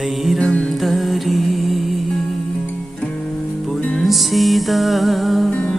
내 이름들이 분시다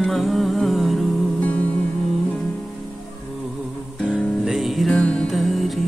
마루. 내 이름들이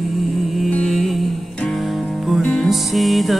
분시다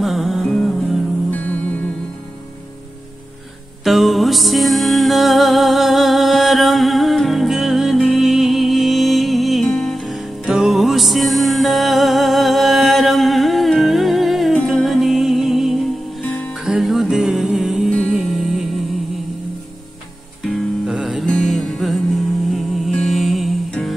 마루. 떠오신 나랑 그니 떠오신 나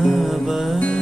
never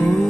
Ooh.